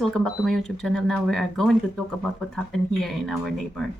welcome back to my YouTube channel. Now we are going to talk about what happened here in our neighbor.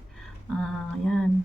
Ah, yan.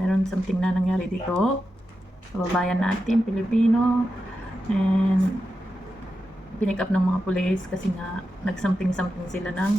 Meron something na nangyari dito. Kababayan natin, Pilipino. And pinick up ng mga pulis kasi nga nag-something-something sila ng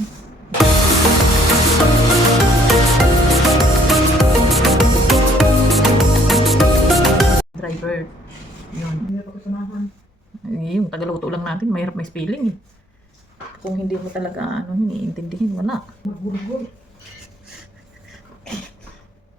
driver. Yun. Hindi ako samahan. Yung tagaluto lang natin, mahirap may spelling eh. Kung hindi mo talaga ano, iniintindihin, wala. Magulgul.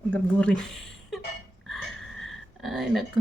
Garguri. Ay, nako.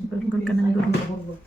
Gargur ka ng gargur.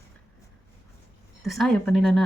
Tapos ayaw pa nila na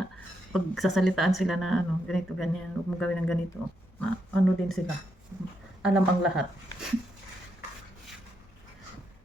pagsasalitaan sila na ano, ganito, ganyan, huwag mo gawin ng ganito. Ma, ano din sila. Alam ang lahat.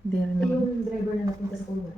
Hindi rin naman. yung driver na napunta sa kulungan,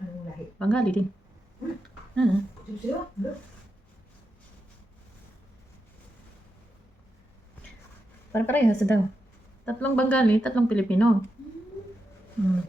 ano lahi? Bangali din. Ah, Susiyo? Ano? Para parehas daw. Tatlong Bangali, tatlong Pilipino. Hmm.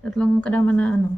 Tatlong kadama na ano.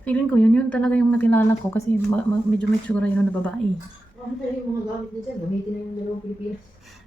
Feeling ko yun yun talaga yung nakilala ko kasi ma- ma- medyo may tsura yun na babae. Ano tayo yung mga gamit niya dyan? Gamitin na yung dalawang Pilipinas.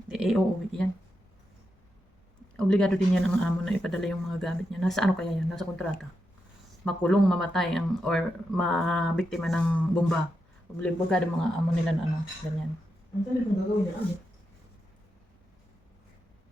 Di, eh, oo, yan. Obligado din yan ang amo na ipadala yung mga gamit niya. Nasa ano kaya yan? Nasa kontrata. Makulong, mamatay, ang, or mabiktima ng bomba. Obligado mga amo nila na ano, ganyan. Ang kong gagawin niya, ano?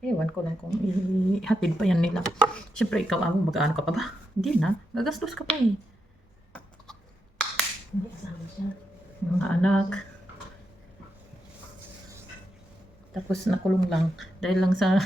Ewan ko lang kung ihatid pa yan nila. Siyempre, ikaw amo, mag-ano ka pa ba? Hindi na. Gagastos ka pa eh. Mga anak. Tapos nakulong lang. Dahil lang sa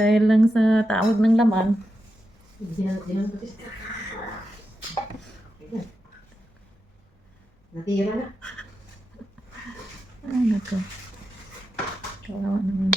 dahil lang sa tawag ng laman. Natira na. Ay, nako. Kawawa naman.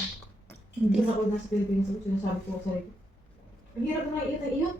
Hindi Hindi. ako nasa Pilipinas ako, sinasabi ko sa sarili. Ang hirap na iyot ang iyot.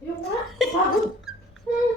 Iyot na, pagod. Hmm.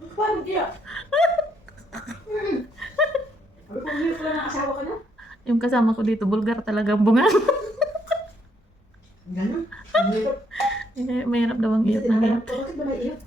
Ang pagod kaya. Hmm. Sabi ko, ang hirap pala ng asawa ka na. Yung kasama ko dito, bulgar talaga ang bunga. Ganun. Ang hirap. Eh, Mahirap daw ang iyot. Tinatanong ko, bakit ba may iyot?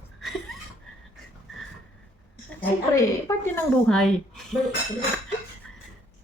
Siyempre, parte ng buhay.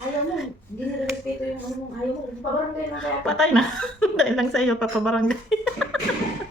Ayaw mo, hindi nila respeto yung ano mong ayaw mo. Pabarangay na kaya. Patay na. dahil lang sa iyo, papabarangay.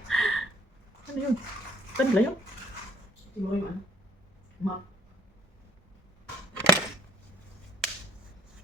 ano yun? Padla yun? Siguro yung ano. Map.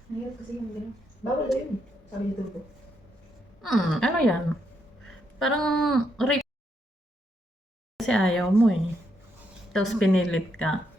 Mahirap kasi yung gano'n. Bawal daw yun eh. Sabi ni Tulpo. Hmm, ano yan? Parang rape. Kasi ayaw mo eh. Tapos pinilit ka.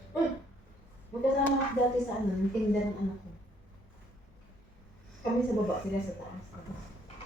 Magkasama ako dati sa ano, yung tinda ng anak ko. Kami sa baba, sila sa taas.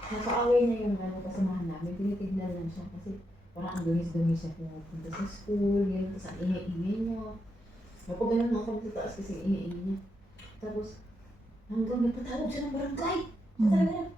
Nakaaway niya yung ano, kasamahan namin. Tinitignan lang siya kasi parang ang dumis-dumis siya kung punta sa school, yun, tapos ang ingay-ingay niya. Napag ganun lang kami sa taas kasi ingay-ingay niya. Tapos, hanggang may patawag siya ng barangay. Hmm. Talaga yan.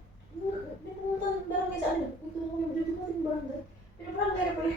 May pumunta ng barangay sa amin. Ito mo yung dito natin barangay. Pero barangay na pala.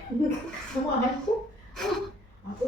Samahan ko. Ako.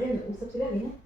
Ayun, usap sila ganyan.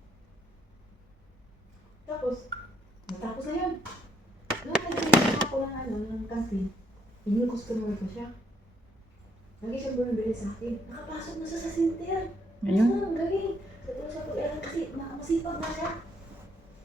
Tapos, natapos na yun. Nung naging ako ng ano, ng campaign, yung customer ko siya. Lagi siyang bumibili sa akin. Nakapasok na siya sa center. Ayun. Ano ang galing? Sabi siya pag-aral kasi nakamasipag na siya.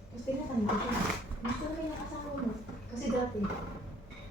Tapos tinatanong ko siya, gusto na ng asawa mo? Kasi dati,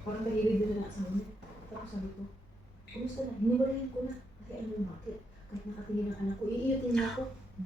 parang kahilig din na asawa mo. Tapos sabi ko, kumusta na? Hiniwalayin ko na. Kasi ano yung bakit? Kahit nakatingin ang anak ko, iiyotin niya ako.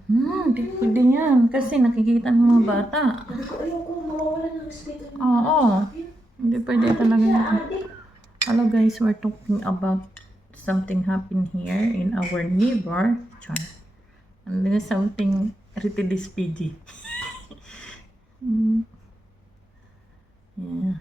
Hmm, di pwede yan. Kasi nakikita ng mga bata. Sabi ko, ayoko, mawawalan ng respeto ng Oo. sa akin. Hindi pwede talaga Kaya ate, Hello guys, we're talking about something happened here in our neighbor. Char. And then something rated is. Hmm. yeah.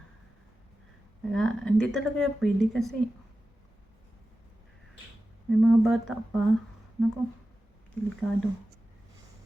Kaya, hindi talaga pwede kasi may mga bata pa. Nako, delikado.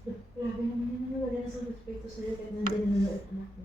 grabe naman yun, wala na sa respeto sa'yo kahit nandiyan na anak mo.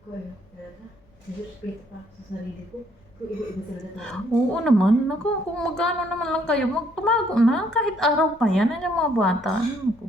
Ikaw talaga, pa ako sa sarili ko. Kung iba-iba talaga tao. Oo naman. Nako, kung magkano naman lang kayo, magtumago na. Kahit araw pa yan. Ano yung mga bata? Ano ko?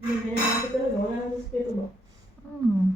Hindi, may nakakita talaga, wala nang respeto ba? Hmm.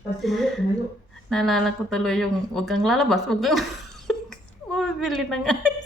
Tapos tumayo, tumayo. Naalala ko tuloy yung huwag kang lalabas, huwag kang bumibili ng ice.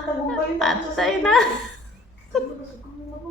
nakatagumpay yung Patay na. Sabi ko, suka mo ako.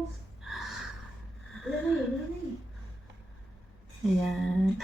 Wala na eh, wala na eh. Ayan.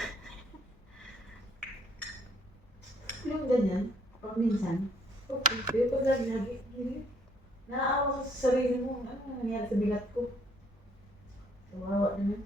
Yung ganyan, pag minsan, okay, pero pag lagi, lagi, gili, naaawa ka sa sarili mo, ano nangyari sa bilat ko? Kawawa naman.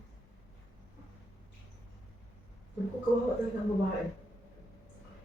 Sabi ko, kawawa talaga ang babae.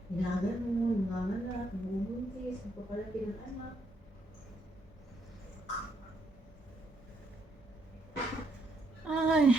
Hinagan mo, nanganganak, nabubuntis, nagpapalaki ng anak. Ay,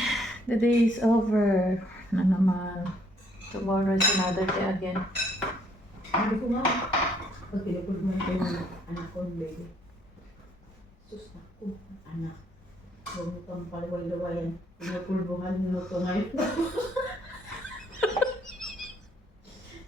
the day is over. Na naman. Tomorrow is another day again. Sabi ko nga, pag pinupul mo yung yung anak ko, yung baby. Sus anak. Huwag mo kang palaway-lawayan. Pinupulbuhan mo ito ngayon.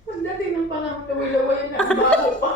Pagdating ng panahon, laway-lawayan na baho pa.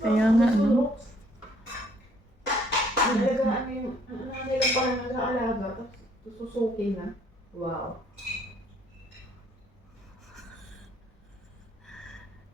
Kaya nga, no? Nalagaan yung, ang nanay lang pala nag-aalaga, tapos sususukin na. Wow.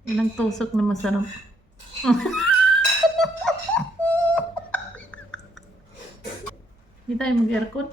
Ilang tusok na masarap. Hindi tayo mag-aircon.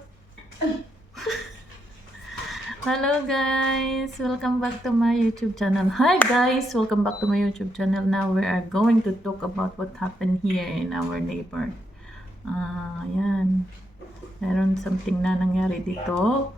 Hello guys! Welcome back to my YouTube channel. Hi guys! Welcome back to my YouTube channel. Now we are going to talk about what happened here in our neighbor. Ah, yan. Meron something na nangyari dito.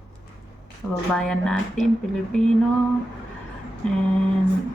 Kababayan natin, Pilipino. And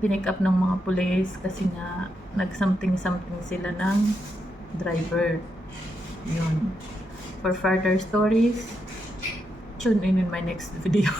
pinick up ng mga pulis kasi nga nag-something-something sila ng driver. Yun. For further stories, tune in in my next video.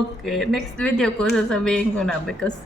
okay, next video ko sasabihin ko na because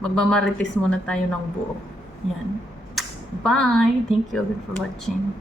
magmamarites muna tayo ng buo. Yan. Bye! Thank you again for watching.